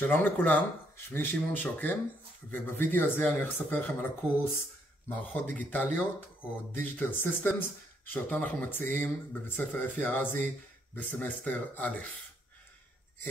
שלום לכולם, שמי שמעון שוקן, ובווידאו הזה אני הולך לספר לכם על הקורס מערכות דיגיטליות או Digital Systems, שאותו אנחנו מציעים בבית ספר אפי ארזי בסמסטר א'.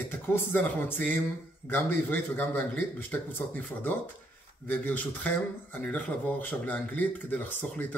את הקורס הזה אנחנו מציעים גם בעברית וגם באנגלית בשתי קבוצות נפרדות, וברשותכם אני הולך לעבור עכשיו לאנגלית כדי לחסוך לי את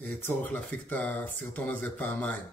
הצורך להפיק את הסרטון הזה פעמיים.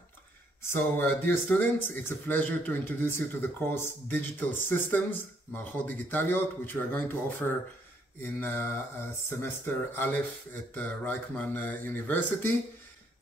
So, uh, dear students, it's a pleasure to introduce you to the course Digital Systems, Marchot Digitaliot, which we are going to offer in uh, uh, semester Aleph at uh, Reichman uh, University.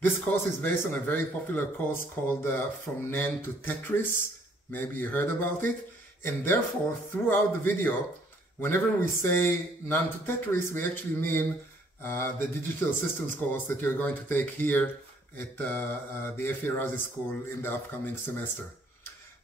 This course is based on a very popular course called uh, From NAND to Tetris. Maybe you heard about it. And therefore, throughout the video, whenever we say NAND to Tetris, we actually mean the digital systems course that you're going to take here at uh, uh, the Efi Arazi School in the upcoming semester.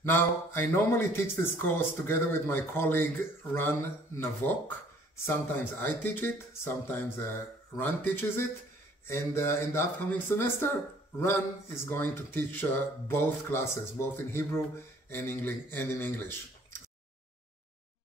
Now, I normally teach this course together with my colleague Ran Navok. Sometimes I teach it, sometimes uh, Ran teaches it, and uh, in the upcoming semester, Ran is going to teach uh, both classes, both in Hebrew and, English, and in English.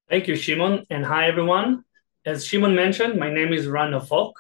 Thank you, Shimon, and hi everyone. As Shimon mentioned, my name is Ran Navok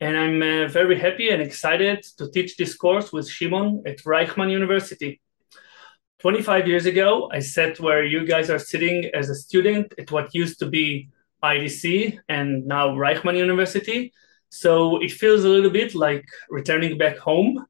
and I'm uh, very happy and excited to teach this course with Shimon at Reichman University. 25 years ago, I sat where you guys are sitting as a student at what used to be IDC and now Reichman University. So it feels a little bit like returning back home.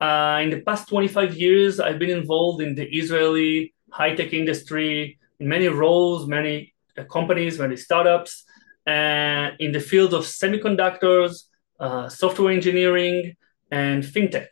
Uh, in the past 25 years, I've been involved in the Israeli high-tech industry in many roles, many uh, companies, many startups, uh, in the field of semiconductors, uh, software engineering, and fintech.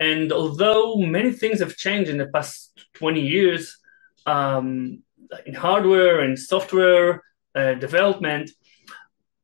And although many things have changed in the past 20 years um, in hardware and software uh, development,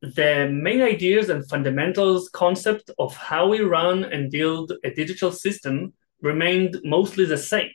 the main ideas and fundamentals concept of how we run and build a digital system remained mostly the same.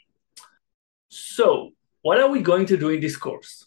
So what are we going to do in this course?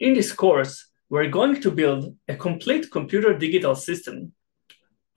In this course, we're going to build a complete computer digital system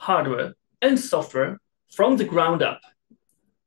hardware, and software from the ground up.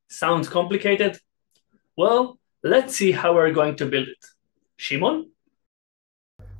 Sounds complicated? Well, let's see how we're going to build it. Shimon?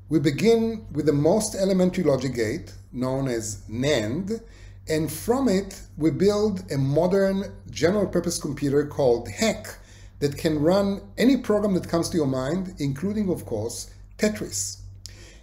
We begin with the most elementary logic gate, known as NAND, and from it we build a modern general purpose computer called Hack that can run any program that comes to your mind, including, of course, Tetris.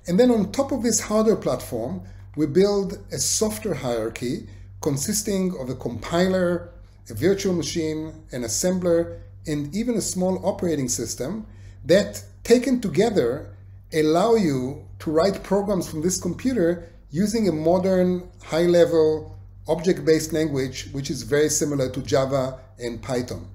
And then on top of this hardware platform, we build a software hierarchy consisting of a compiler, a virtual machine, an assembler, and even a small operating system that, taken together, allow you to write programs from this computer using a modern, high-level, object-based language, which is very similar to Java and Python.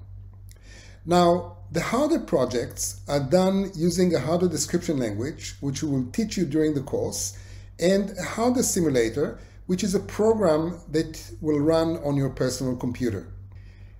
Now, the hardware projects are done using a hardware description language, which we will teach you during the course, and a hardware simulator, which is a program that will run on your personal computer.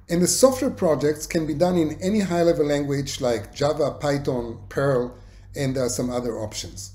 And the software projects can be done in any high-level language like Java, Python, Perl, and there are some other options.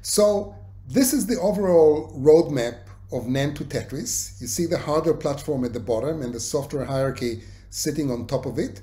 So this is the overall roadmap of NAND to Tetris. You see the hardware platform at the bottom and the software hierarchy sitting on top of it.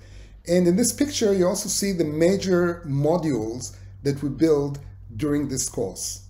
And in this picture, you also see the major modules that we build during this course.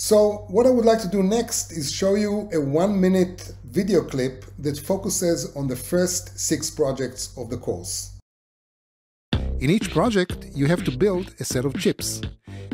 So what I would like to do next is show you a one minute video clip that focuses on the first six projects of the course. In each project, you have to build a set of chips.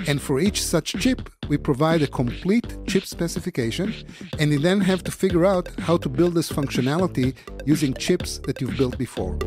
And for each such chip, we provide a complete chip specification, and you then have to figure out how to build this functionality using chips that you've built before.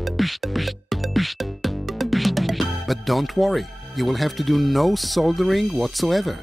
But don't worry, you will have to do no soldering whatsoever.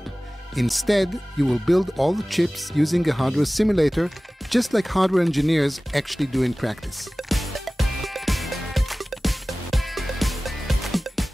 Instead, you will build all the chips using a hardware simulator, just like hardware engineers actually do in practice.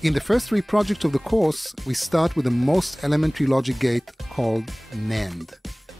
In the first three projects of the course, we start with the most elementary logic gate called NAND.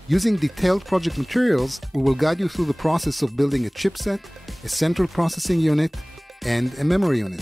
Using detailed project materials, we will guide you through the process of building a chipset, a central processing unit, and a memory unit.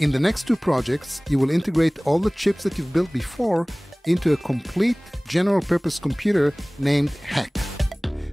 In the next two projects, you will integrate all the chips that you've built before into a complete general purpose computer named Hack.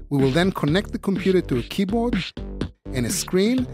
We will then connect the computer to a keyboard and a screen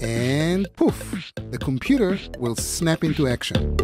and poof, the computer will snap into action.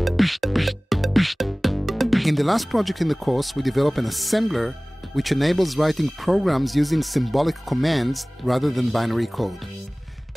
In the last project in the course, we develop an assembler which enables writing programs using symbolic commands rather than binary code.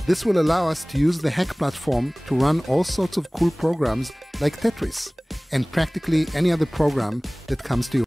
This will allow us to use the Hack platform to run all sorts of cool programs like Tetris and practically any other program that comes to you.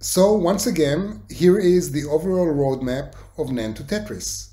So once again, here is the overall roadmap of NAND to Tetris.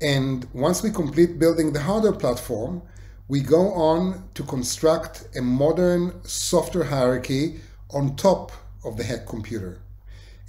And once we complete building the hardware platform, we go on to construct a modern software hierarchy on top of the Hack computer.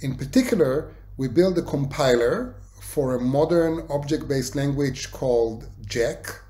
In particular, we build a compiler for a modern object-based language called Jack.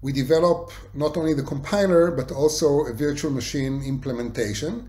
We develop not only the compiler, but also a virtual machine implementation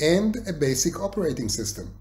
and a basic operating system.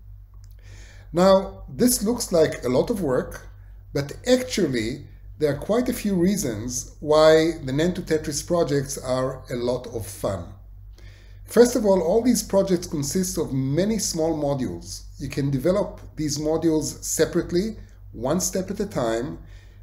Now, this looks like a lot of work, but actually, there are quite a few reasons why the NAND to Tetris projects are a lot of fun. First of all, all these projects consist of many small modules. You can develop these modules separately, one step at a time,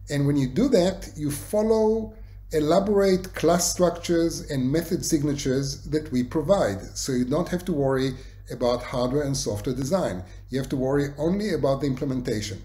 and when you do that, you follow elaborate class structures and method signatures that we provide. So you don't have to worry about hardware and software design. You have to worry only about the implementation.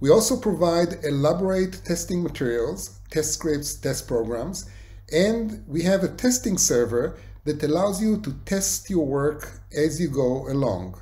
We also provide elaborate testing materials, test scripts, test programs, and we have a testing server that allows you to test your work as you go along.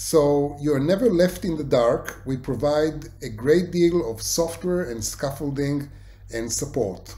So you're never left in the dark. We provide a great deal of software and scaffolding and support.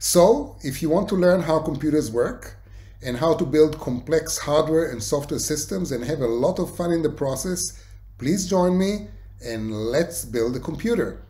So, if you want to learn how computers work and how to build complex hardware and software systems and have a lot of fun in the process, please join me and let's build a computer.